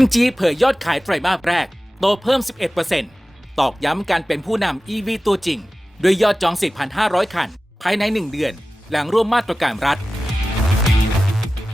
MG เผยยอดขายไตรมาสแรก โตเพิ่ม 11%ตอกย้ำการเป็นผู้นำ EV ตัวจริง ด้วยยอดจอง 4,500 คัน ภายใน 1 เดือน หลังร่วมมาตรการรัฐ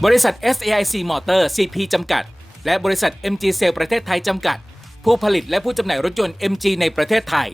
บริษัท SAIC Motor CP จำกัด และบริษัท MG Sale ประเทศไทยจำกัด ผู้ผลิตและผู้จำหน่ายรถยนต์ MG ในประเทศไทย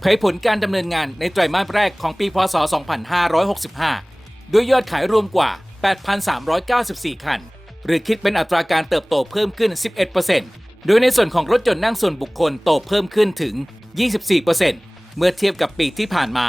เผยผลการดำเนินงานในไตรมาสแรกของปี พศ 2565 ด้วยยอดขายรวมกว่า 8,394 คัน หรือคิดเป็นอัตราการเติบโตเพิ่มขึ้น 11%โดยในส่วนของรถยนต์นั่งส่วนบุคคลโตเพิ่มขึ้นถึง 24%เมื่อเทียบกับปีที่ผ่านมา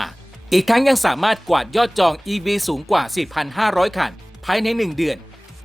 อีกทั้งยังสามารถกวาดยอดจอง EV สูงกว่า 4,500 คัน ภายใน 1 เดือน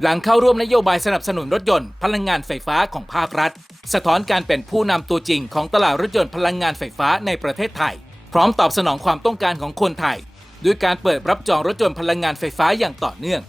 หลังเข้าร่วมนโยบายสนับสนุนรถยนต์พลังงานไฟฟ้าของภาครัฐ สะท้อนการเป็นผู้นำตัวจริงของตลาดรถยนต์พลังงานไฟฟ้าในประเทศไทย พร้อมตอบสนองความต้องการของคนไทย ด้วยการเปิดรับจองรถยนต์พลังงานไฟฟ้าอย่างต่อเนื่อง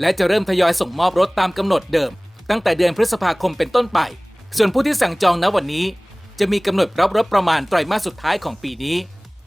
และจะเริ่มทยอยส่งมอบรถตามกำหนดเดิม ตั้งแต่เดือนพฤษภาคมเป็นต้นไป ส่วนผู้ที่สั่งจองณวันนี้ จะมีกำหนดรับรถประมาณไตรมาสสุดท้ายของปีนี้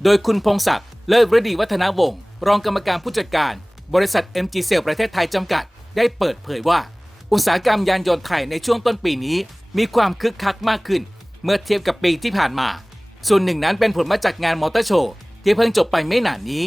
โดยคุณพงศักดิ์เลิศฤดีวัฒนวงศ์รองกรรมการผู้จัดการ บริษัท MG s a l ประเทศไทยจำกัด ได้เปิดเผยว่า อุตสาหกรรมยานยนต์ไทยในช่วงต้นปีนี้ มีความคึกคักมากขึ้น เมื่อเทียบกับปีที่ผ่านมา ส่วนหนึ่งนั้นเป็นผลมาจากงานมอเตอร์โชว์ที่เพิ่งจบไปไม่นานนี้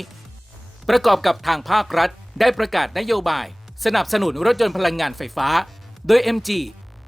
ประกอบกับทางภาครัฐได้ประกาศนโยบาย สนับสนุนรถยนต์พลังงานไฟฟ้า โดย MG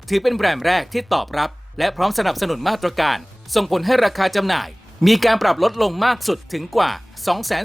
ถือเป็นแบรนด์แรกที่ตอบรับ และพร้อมสนับสนุนมาตรการ ส่งผลให้ราคาจำหน่าย มีการปรับลดลงมากสุดถึงกว่า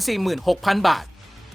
246,000 บาท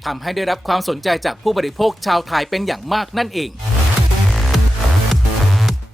ทำให้ได้รับความสนใจจากผู้บริโภคชาวไทยเป็นอย่างมากนั่นเอง